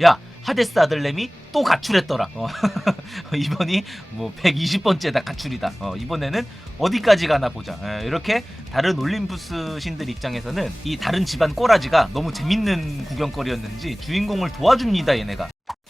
야 하데스 아들렘이 또 가출했더라. 어, 이번이 뭐 120번째다 가출이다. 어, 이번에는 어디까지 가나 보자. 예, 이렇게 다른 올림푸스 신들 입장에서는 이 다른 집안 꼬라지가 너무 재밌는 구경거리였는지 주인공을 도와줍니다 얘네가.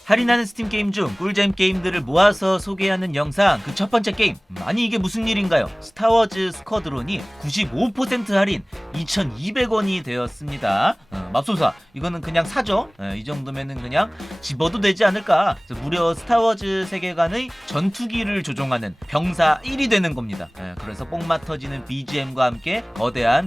할인하는 스팀 게임 중 꿀잼 게임들을 모아서 소개하는 영상 그 첫 번째 게임 음, 아니 이게 무슨 일인가요? 스타워즈 스쿼드론이 95% 할인 2,200원이 되었습니다. 어, 맙소사 이거는 그냥 사죠. 예, 이 정도면은 그냥 집어도 되지 않을까? 무려 스타워즈 세계관의 전투기를 조종하는 병사 1이 되는 겁니다. 예, 그래서 뽕맛 터지는 BGM과 함께 거대한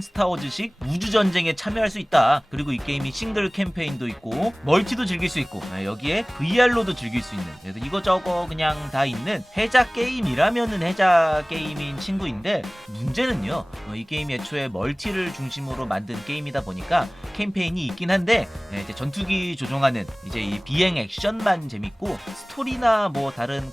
스타워즈식 우주 전쟁에 참여할 수 있다. 그리고 이 게임이 싱글 캠페인도 있고 멀티도 즐길 수 있고 예, 여기에 VR로도 즐길 수 있는 그래서 이거저거 그냥 다 있는 해자 게임이라면은 해자 게임인 친구인데 문제는요 어, 이 게임이 애초에 멀티를 중심으로 만든 게임이다 보니까 캠페인이 있긴 한데 예, 이제 전투기 조종하는 이제 이 비행 액션만 재밌고 스토리나 뭐 다른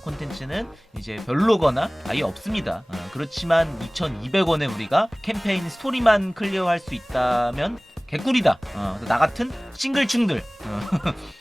콘텐츠는 이제 별로거나 아예 없습니다. 어, 그렇지만 2,200원에 우리가 캠페인 스토리만 클리어할 수 있다면 개꿀이다. 어, 나 같은 싱글충들. 어,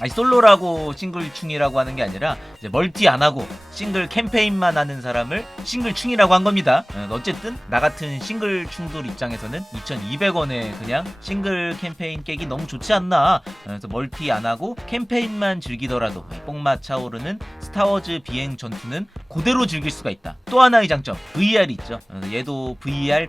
아니 솔로라고 싱글충이라고 하는 게 아니라 이제 멀티 안 하고 싱글 캠페인만 하는 사람을 싱글충이라고 한 겁니다. 어, 어쨌든 나 같은 싱글충들 입장에서는 2,200원에 그냥 싱글 캠페인 깨기 너무 좋지 않나. 어, 그래서 멀티 안 하고 캠페인만 즐기더라도 뽕맛 차오르는 스타워즈 비행 전투는 그대로 즐길 수가 있다. 또 하나의 장점 VR이 있죠. 어, 얘도 VR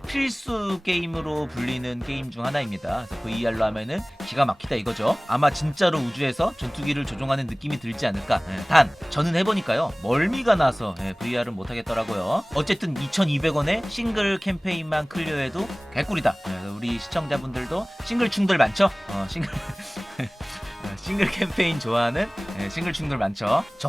필수 게임으로 불리는 게임 중 하나입니다. VR로 하면은 기가 막히다 이거죠. 아마 진짜로 우주에서 전투기를 조종하는 느낌이 들지 않을까. 예, 단 저는 해보니까요 멀미가 나서 예, VR은 못하겠더라고요. 어쨌든 2,200원에 싱글 캠페인만 클리어해도 개꿀이다. 예, 우리 시청자분들도 싱글 충들 많죠? 어, 싱글 어, 싱글 캠페인 좋아하는 예, 싱글 충들 많죠. 저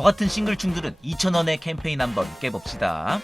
같은 싱글 충들은 2,000원의 캠페인 한번 깨봅시다.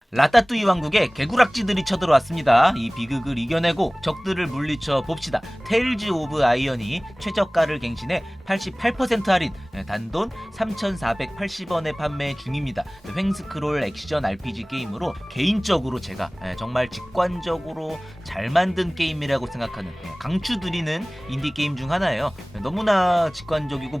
라따뚜이 왕국에 개구락지들이 쳐들어왔습니다. 이 비극을 이겨내고 적들을 물리쳐 봅시다. 테일즈 오브 아이언이 최저가를 갱신해 88% 할인, 예, 단돈 3,480원에 판매 중입니다. 횡스크롤 액션 RPG 게임으로 개인적으로 제가 예, 정말 직관적으로 잘 만든 게임이라고 생각하는 예, 강추드리는 인디 게임 중 하나예요. 예, 너무나 직관적이고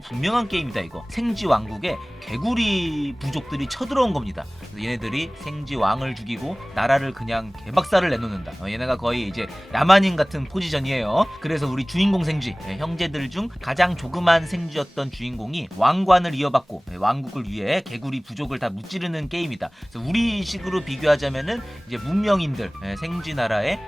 분명한 게임이다 이거. 생지 왕국에 개구리 부족들이 쳐들어온 겁니다. 얘네들이 생지 왕을 죽이고 나라를 그냥 개박살을 내놓는다. 어, 얘네가 거의 이제 야만인 같은 포지션이에요. 그래서 우리 주인공 생쥐 예, 형제들 중 가장 조그만 생쥐였던 주인공이 왕관을 이어받고 예, 왕국을 위해 개구리 부족을 다 무찌르는 게임이다. 그래서 우리식으로 비교하자면은 이제 문명인들 예, 생쥐 나라에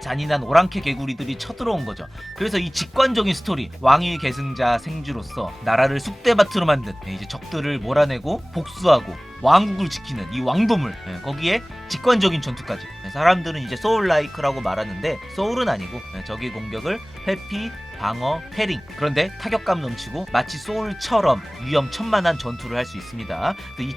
잔인한 오랑캐 개구리들이 쳐들어온 거죠. 그래서 이 직관적인 스토리 왕위 계승자 생쥐로서 나라를 쑥대밭으로 만든 예, 이제 적들을 몰아내고 복수하고 왕국을 지키는 이 왕도물 예, 거기에 직관적인 전투까지. 예, 사람들은 이제 소울 라이크라고 말하는데 소울은 아니고 예, 적의 공격을 회피 방어, 패링. 그런데 타격감 넘치고 마치 소울처럼 위험천만한 전투를 할 수 있습니다. 이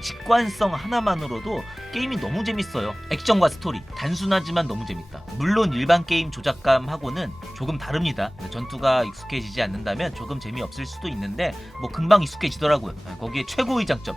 직관성 하나만으로도 게임이 너무 재밌어요. 액션과 스토리. 단순하지만 너무 재밌다. 물론 일반 게임 조작감하고는 조금 다릅니다. 전투가 익숙해지지 않는다면 조금 재미없을 수도 있는데 뭐 금방 익숙해지더라고요. 예, 거기에 최고의 장점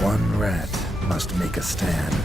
One rat must make a stand.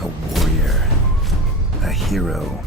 A warrior. A hero.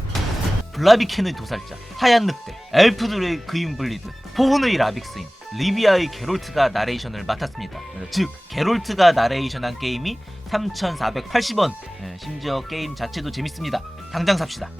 블라비켄의 도살자, 하얀 늑대, 엘프들의 그인 블리드, 포혼의 라빅스인, 리비아의 게롤트가 나레이션을 맡았습니다. 즉, 게롤트가 나레이션한 게임이 3,480원. 예, 심지어 게임 자체도 재밌습니다. 당장 삽시다.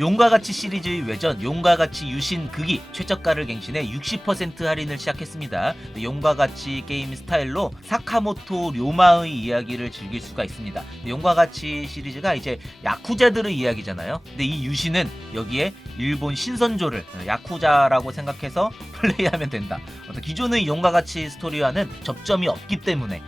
용과 같이 시리즈의 외전 용과 같이 유신 극이 최저가를 갱신해 60% 할인을 시작했습니다. 용과 같이 게임 스타일로 사카모토 료마의 이야기를 즐길 수가 있습니다. 용과 같이 시리즈가 이제 야쿠자들의 이야기잖아요. 근데 이 유신은 여기에 일본 신선조를 야쿠자라고 생각해서 플레이하면 된다. 어떤 기존의 용과 같이 스토리와는 접점이 없기 때문에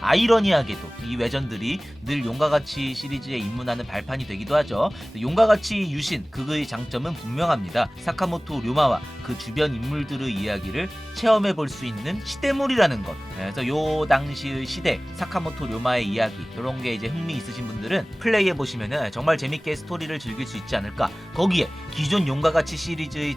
아이러니하게도 이 외전들이 늘 용과 같이 시리즈에 입문하는 발판이 되기도 하죠. 용과 같이 유신 그의 장점은 분명합니다. 사카모토 료마와 그 주변 인물들의 이야기를 체험해 볼 수 있는 시대물이라는 것. 그래서 요 당시의 시대 사카모토 료마의 이야기 이런 게 이제 흥미 있으신 분들은 플레이해 보시면은 정말 재밌게 스토리를 즐길 수 있지 않을까. 거기에 기존 용과 같이 시리즈의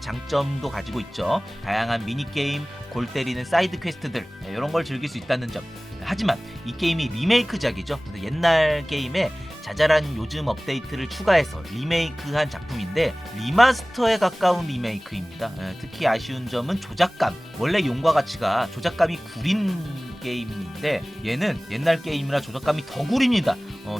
장점도 가지고 있죠. 다양한 미니 게임, 골 때리는 사이드 퀘스트들 네, 이런 걸 즐길 수 있다는 점. 하지만 이 게임이 리메이크작이죠. 옛날 게임에 자잘한 요즘 업데이트를 추가해서 리메이크한 작품인데 리마스터에 가까운 리메이크입니다. 예, 특히 아쉬운 점은 조작감. 원래 용과 가치가 조작감이 구린 게임인데 얘는 옛날 게임이라 조작감이 더 구립니다. 어,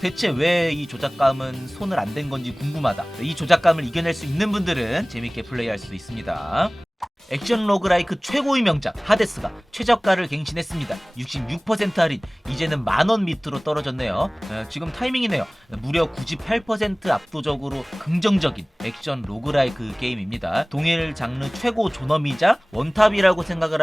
대체 왜 이 조작감은 손을 안 댄 건지 궁금하다. 이 조작감을 이겨낼 수 있는 분들은 재밌게 플레이할 수 있습니다. 액션 로그라이크 최고의 명작 하데스가 최저가를 갱신했습니다. 66% 할인 이제는 만원 밑으로 떨어졌네요. 어, 지금 타이밍이네요. 무려 98% 압도적으로 긍정적인 액션 로그라이크 게임입니다. 동일 장르 최고 존엄이자 원탑이라고 생각을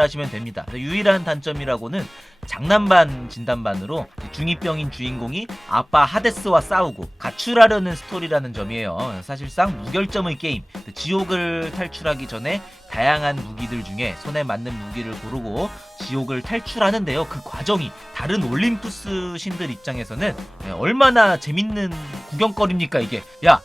하시면 됩니다. 유일한 단점이라고는 장난반 진단반으로 중이병인 주인공이 아빠 하데스와 싸우고 가출하려는 스토리라는 점이에요. 사실상 무결점의 게임. 지옥을 탈출하기 전에 다양한 무기들 중에 손에 맞는 무기를 고르고 지옥을 탈출하는데요. 그 과정이 다른 올림푸스 신들 입장에서는 예, 얼마나 재밌는 구경거리입니까 이게. 야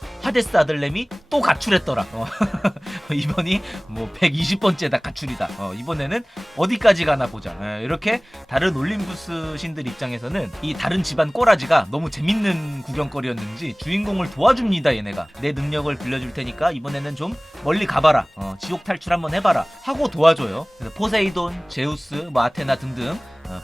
하데스 아들내미 또 가출했더라. 어, 이번이 뭐 120번째다 가출이다. 어, 이번에는 어디까지 가나 보자. 예, 이렇게 다른 올림푸스 신들 입장에서는 이 다른 집안 꼬라지가 너무 재밌는 구경거리였는지 주인공을 도와줍니다 얘네가. 내 능력을 빌려줄 테니까 이번에는 좀 멀리 가봐라. 어, 지옥 탈출 한번 해봐라. 하고 도와줘요. 그래서 포세이돈, 제우스, 뭐 아테나 등등 어,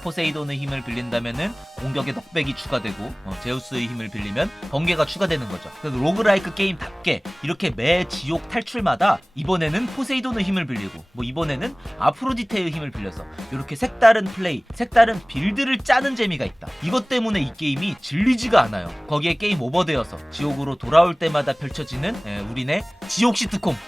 포세이돈의 힘을 빌린다면은 공격에 넉백이 추가되고 어, 제우스의 힘을 빌리면 번개가 추가되는 거죠. 그래서 로그라이크 게임답게 이렇게 매 지옥 탈출마다 이번에는 포세이돈의 힘을 빌리고 뭐 이번에는 아프로디테의 힘을 빌려서 이렇게 색다른 플레이, 색다른 빌드를 짜는 재미가 있다. 이것 때문에 이 게임이 질리지가 않아요. 거기에 게임 오버되어서 지옥으로 돌아올 때마다 펼쳐지는 에, 우리네 지옥 시트콤,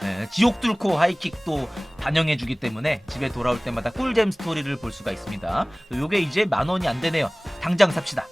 에, 지옥 뚫고 하이킥도 반영해주기 때문에 집에 돌아올 때마다 꿀잼 스토리를 볼 수가 있습니다. 요게 이제 만 원이 안 되네요. 당장 삽시다.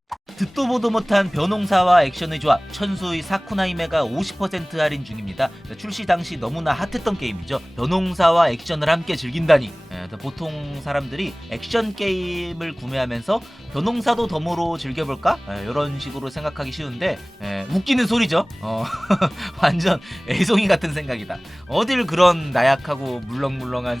듣도 보도 못한 변홍사와 액션의 조합 천수의 사쿠나이메가 50% 할인 중입니다. 출시 당시 너무나 핫했던 게임이죠. 변홍사와 액션을 함께 즐긴다니. 예, 보통 사람들이 액션 게임을 구매하면서 변홍사도 덤으로 즐겨볼까? 예, 이런 식으로 생각하기 쉬운데 예, 웃기는 소리죠. 어, 완전 애송이 같은 생각이다. 어딜 그런 나약하고 물렁물렁한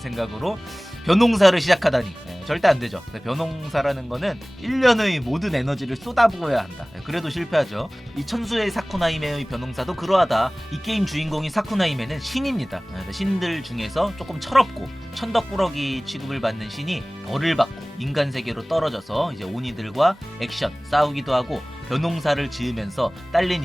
생각으로 변홍사를 시작하다니 예, 절대 안 되죠. 변홍사라는 거는 1년의 모든 에너지를 쏟아부어야 한다. 예, 그래도 실패하죠. 이 천수의 사쿠나이메의 변홍사도 그러하다. 이 게임 주인공인 사쿠나이메는 신입니다. 예, 신들 중에서 조금 철없고 천덕꾸러기 취급을 받는 신이 벌을 받고 인간 세계로 떨어져서 이제 오니들과 액션 싸우기도 하고 변홍사를 지으면서 딸린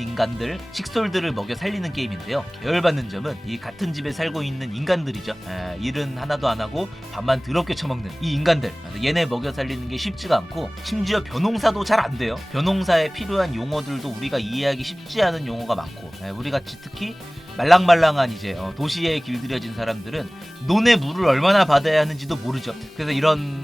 인간들, 식솔들을 먹여 살리는 게임인데요. 계열받는 점은 이 같은 집에 살고 있는 인간들이죠. 에, 일은 하나도 안 하고 밥만 더럽게 처먹는 이 인간들. 얘네 먹여 살리는 게 쉽지가 않고 심지어 변홍사도 잘 안 돼요. 변홍사에 필요한 용어들도 우리가 이해하기 쉽지 않은 용어가 많고 에, 우리 같이 특히 말랑말랑한 이제 어, 도시에 길들여진 사람들은 논의 물을 얼마나 받아야 하는지도 모르죠. 그래서 이런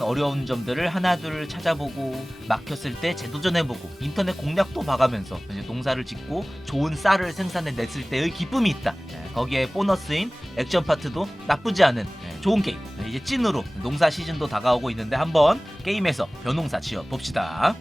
어려운 점들을 하나둘 찾아보고 막혔을 때 재도전해보고 인터넷 공략도 봐가면서 이제 농사를 짓고 좋은 쌀을 생산해 냈을 때의 기쁨이 있다. 예, 거기에 보너스인 액션 파트도 나쁘지 않은 예, 좋은 게임. 네, 이제 찐으로 농사 시즌도 다가오고 있는데 한번 게임에서 변농사 지어 봅시다.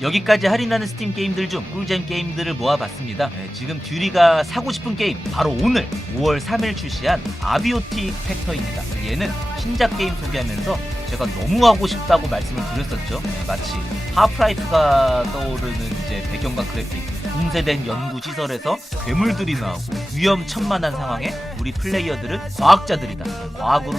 여기까지 할인하는 스팀 게임들 중 꿀잼 게임들을 모아봤습니다. 네, 지금 듀리가 사고 싶은 게임 바로 오늘 5월 3일 출시한 아비오틱 팩터입니다. 얘는 신작 게임 소개하면서 제가 너무 하고 싶다고 말씀을 드렸었죠. 네, 마치 하프라이프가 떠오르는 이제 배경과 그래픽, 공세된 연구 시설에서 괴물들이 나오고 위험천만한 상황에 우리 플레이어들은 과학자들이다. 과학으로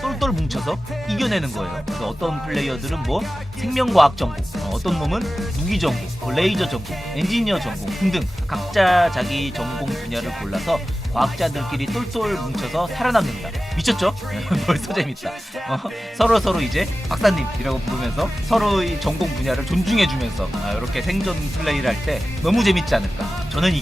똘똘 뭉쳐서 이겨내는 거예요. 그래서 어떤 플레이어들은 뭐 생명과학 전공, 어, 어떤 놈은 무기 전공, 뭐 레이저 전공, 엔지니어 전공 등등 각자 자기 전공 분야를 골라서 과학자들끼리 똘똘 뭉쳐서 살아남는다. 미쳤죠? 벌써 재밌다. 어, 서로 서로 이제 박사님이라고 부르면서 서로의 전공 분야를 존중해주면서 아, 이렇게 생존 플레이를 할 때 너무 재밌지 않을까. 저는 이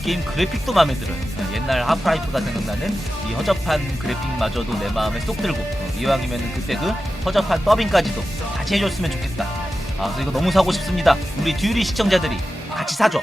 게임 그래픽도 마음에 들어요. 어, 옛날 하프라이프가 생각나는 이 허접 한 그래픽마저도 내 마음에 쏙 들고 어, 이왕이면 그때 그 허접한 더빙까지도 같이 해줬으면 좋겠다. 아, 그래서 이거 너무 사고 싶습니다. 우리 듀리 시청자들이 같이 사줘.